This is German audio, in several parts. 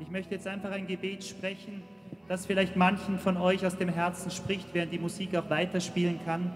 Ich möchte jetzt einfach ein Gebet sprechen, das vielleicht manchen von euch aus dem Herzen spricht, während die Musik auch weiterspielen kann.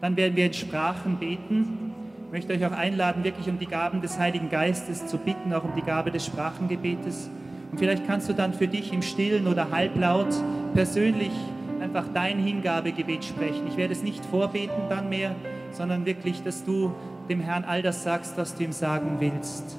Dann werden wir in Sprachen beten. Ich möchte euch auch einladen, wirklich um die Gaben des Heiligen Geistes zu bitten, auch um die Gabe des Sprachengebetes. Und vielleicht kannst du dann für dich im Stillen oder halblaut persönlich einfach dein Hingabegebet sprechen. Ich werde es nicht vorbeten dann mehr, sondern wirklich, dass du dem Herrn all das sagst, was du ihm sagen willst.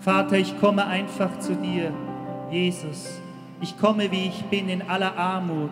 Vater, ich komme einfach zu dir, Jesus. Ich komme, wie ich bin, in aller Armut.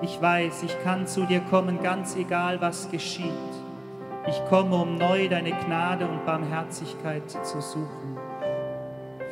Ich weiß, ich kann zu dir kommen, ganz egal, was geschieht. Ich komme, um neu deine Gnade und Barmherzigkeit zu suchen.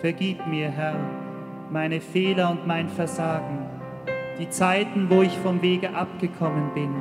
Vergib mir, Herr, meine Fehler und mein Versagen, die Zeiten, wo ich vom Wege abgekommen bin,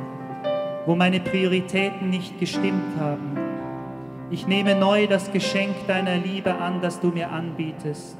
wo meine Prioritäten nicht gestimmt haben. Ich nehme neu das Geschenk deiner Liebe an, das du mir anbietest,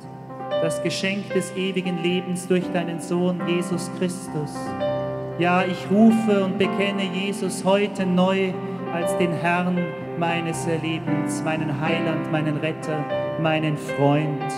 das Geschenk des ewigen Lebens durch deinen Sohn Jesus Christus. Ja, ich rufe und bekenne Jesus heute neu als den Herrn meines Erlebens, meinen Heiland, meinen Retter, meinen Freund.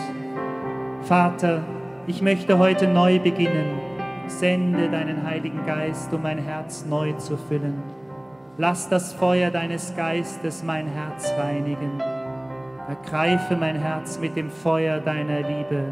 Vater, ich möchte heute neu beginnen. Sende deinen Heiligen Geist, um mein Herz neu zu füllen. Lass das Feuer deines Geistes mein Herz reinigen. Ergreife mein Herz mit dem Feuer deiner Liebe.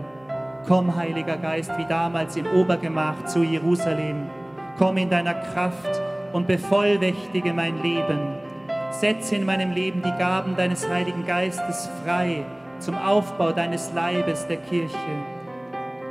Komm, Heiliger Geist, wie damals im Obergemach zu Jerusalem. Komm in deiner Kraft und bevollmächtige mein Leben. Setze in meinem Leben die Gaben deines Heiligen Geistes frei zum Aufbau deines Leibes der Kirche.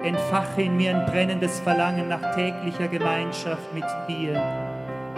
Entfache in mir ein brennendes Verlangen nach täglicher Gemeinschaft mit dir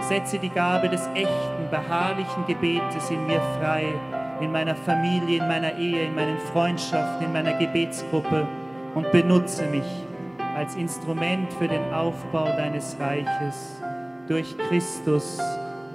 Setze die Gabe des echten, beharrlichen Gebetes in mir frei, in meiner Familie, in meiner Ehe, in meinen Freundschaften, in meiner Gebetsgruppe und benutze mich als Instrument für den Aufbau deines Reiches durch Christus,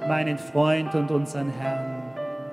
meinen Freund und unseren Herrn.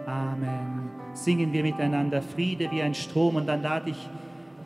Amen. Singen wir miteinander Friede wie ein Strom und dann lade ich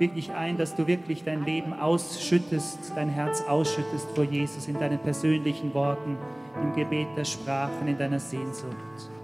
wirklich ein, dass du wirklich dein Leben ausschüttest, dein Herz ausschüttest vor Jesus in deinen persönlichen Worten im Gebet der Sprachen, in deiner Sehnsucht.